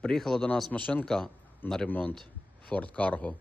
Приїхала до нас машинка на ремонт Ford Cargo.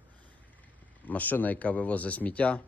Машина, яка вивозить сміття.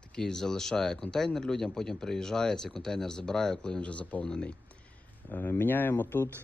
Такий залишає контейнер людям, потім приїжджає, цей контейнер забирає, коли він вже заповнений. Е, Міняємо тут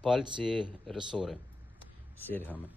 пальці ресори з серьгами.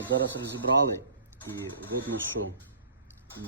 От зараз розібрали і видно, що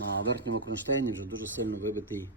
на верхньому кронштейні вже дуже сильно вибитий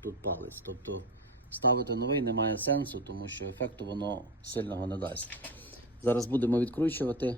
тут палець. Тобто ставити новий немає сенсу, тому що ефекту воно сильного не дасть. Зараз будемо відкручувати,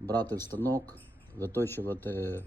брати в станок, виточувати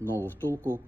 нову втулку.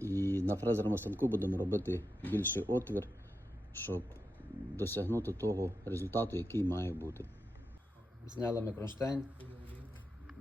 І на фрезерному станку будемо робити більший отвір, щоб досягнути того результату, який має бути. Зняли ми кронштейн.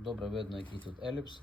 Добре видно, який тут еліпс.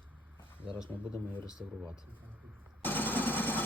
Зараз ми будемо його реставрувати.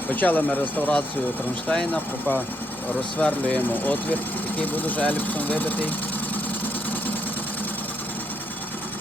Почали ми реставрацію кронштейна, поки розсверлюємо отвір, який буде вже еліпсом вибитий.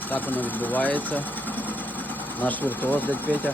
Так воно відбувається. Наш віртуоз дядь Петя.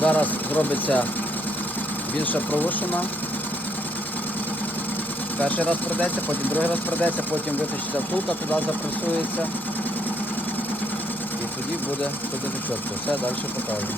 Зараз зробиться більша провушена. Перший раз придеться, потім другий раз придеться, потім витащиться втулка, туди запресується. І тоді буде туди чітко. Все далі покажемо.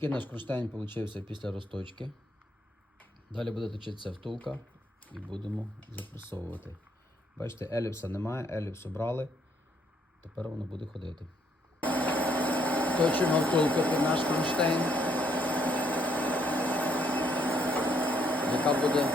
Отакий наш кронштейн вийшов після розточки. Далі буде точитися втулка і будемо запресовувати. Бачите, еліпса немає, еліпс обрали. Тепер воно буде ходити. Точимо втулку під наш кронштейн, яка буде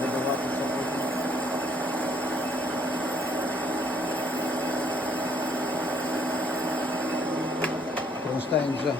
забиватися потім. Кронштейн вже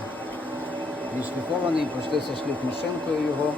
відшліфований, пройшлися шліфмашинкою його.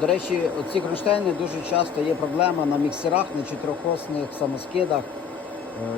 До речі, оці кронштейни дуже часто є проблема на міксерах, на чотирьохосних самоскидах.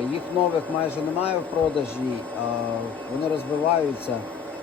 Е, Їх нових майже немає в продажі, а вони розбиваються,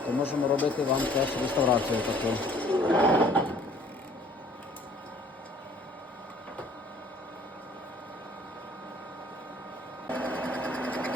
то можемо робити вам теж реставрацію таку.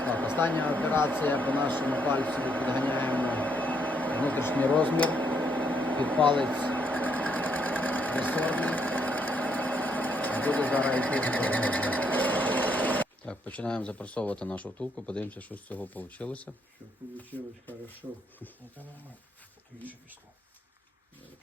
Так, остання операція по нашому пальцю підганяємо внутрішній розмір під палець ресорний. Буде зараз йти. Так, починаємо запресовувати нашу втулку, подивимося, що з цього вийшло. Все получилось хорошо. Это нормально. Пішло.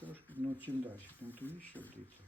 Трошки, ну чим далі, тим тугіше вдіться.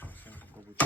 Зараз я попробую.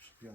Щоб я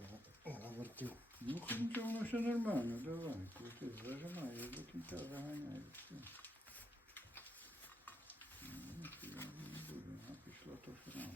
не. Ну, нічого, воно все нормально, давай, крути, зажимай, я до кінця заганяю. Все. Ну, я не буду, а пішло то, що нам.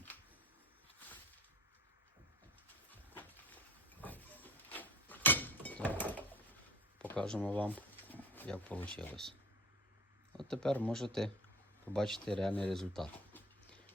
Так, покажемо вам, як вийшло. От тепер можете побачити реальний результат.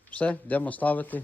Все, йдемо ставити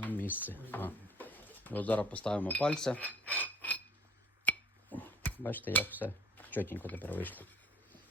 на місце. А. От зараз поставимо пальця. Бачите, як все чотенько тепер вийшло.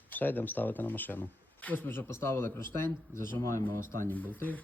Все, йдемо ставити на машину. Ось ми вже поставили кронштейн, зажимаємо останні болти,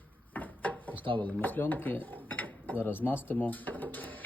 поставили масльонки, зараз мастимо.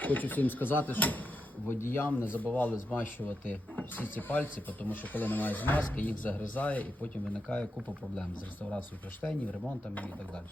Хочу всім сказати, щоб водіям не забували змащувати всі ці пальці, тому що коли немає змазки, їх загризає і потім виникає купа проблем з реставрацією кронштейнів, ремонтами і так далі.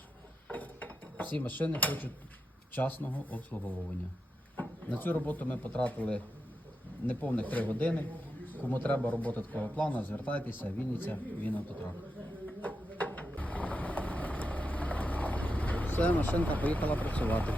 Всі машини хочуть вчасного обслуговування. На цю роботу ми потратили неповних 3 години. Кому треба робота такого плану, звертайтеся, Вінниця, Вінавтотрак. Все, машинка поїхала працювати.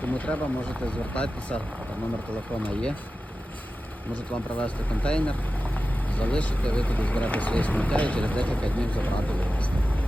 Кому треба, можете звертатися, номер телефона є. Можуть вам привезти контейнер, залишити, ви туди зберете своє сміття і через декілька днів забрати вивезти.